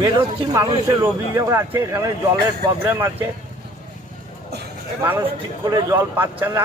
বেরোচ্ছি, মানুষের অভিযোগ আছে, এখানে জলের প্রবলেম আছে। মানুষ ঠিক করে জল পাচ্ছে না।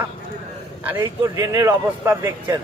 আর এই তো ড্রেনের অবস্থা দেখছেন।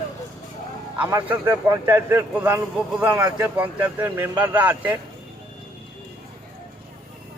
আমার সাথে পঞ্চায়েতের প্রধান, উপপ্রধান আছে, পঞ্চায়েতের মেম্বাররা আছে।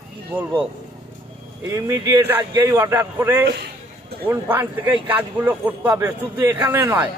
কি বলব? ইমিডিয়েট আজকেই অর্ডার করে কোন ফান্ড থেকে এই কাজগুলো করতে হবে। শুধু এখানে নয়,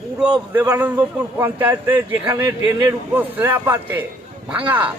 পুরো দেবানন্দপুর পঞ্চায়েতে যেখানে ড্রেনের উপর স্ল্যাব আছে ভাঙা,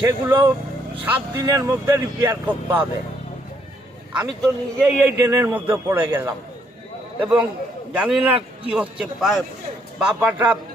সেগুলো সাত দিনের মধ্যে রিপেয়ার করতে হবে। আমি তো নিজেই এই ড্রেনের মধ্যে পড়ে গেলাম। এবং জানি না কি হচ্ছে পা-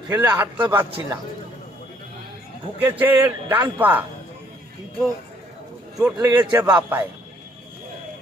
ফেলে হাঁটতে পারছি না। ঢুকেছে ডান পা, কিন্তু চোট লেগেছে বা পায়ে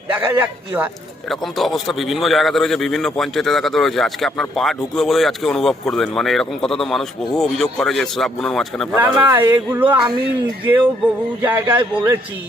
দেখা যাক কি হয়। এরকম তো অবস্থা বিভিন্ন জায়গাতে রয়েছে বিভিন্ন পঞ্চায়েত এলাকাতে রয়েছে। আজকে আপনার পা ঢুকবে বলেই আজকে অনুভব করবেন মানে এরকম কথা তো মানুষ বহু অভিযোগ করে যে স্ল্যাবগুলোর মাঝখানে না না এগুলো আমি নিজেও বহু জায়গায় বলেছি।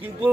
কিন্তু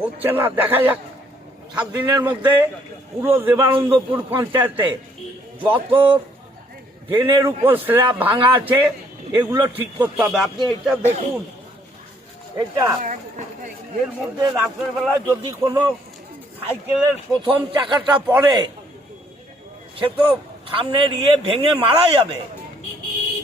হচ্ছে না দেখা যাক। সাত দিনের মধ্যে পুরো দেবানন্দপুর পঞ্চায়েতে যত ড্রেনের উপর স্ল্যাব ভাঙা আছে এগুলো ঠিক করতে হবে। আপনি এটা দেখুন। এটা। এর মধ্যে রাতের বেলা যদি কোনো সাইকেলের প্রথম চাকাটা পড়ে, সে তো সামনের ইয়ে ভেঙে মারা যাবে।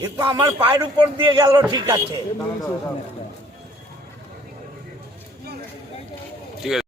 এ তো আমার পায়ের উপর দিয়ে গেল, ঠিক আছে।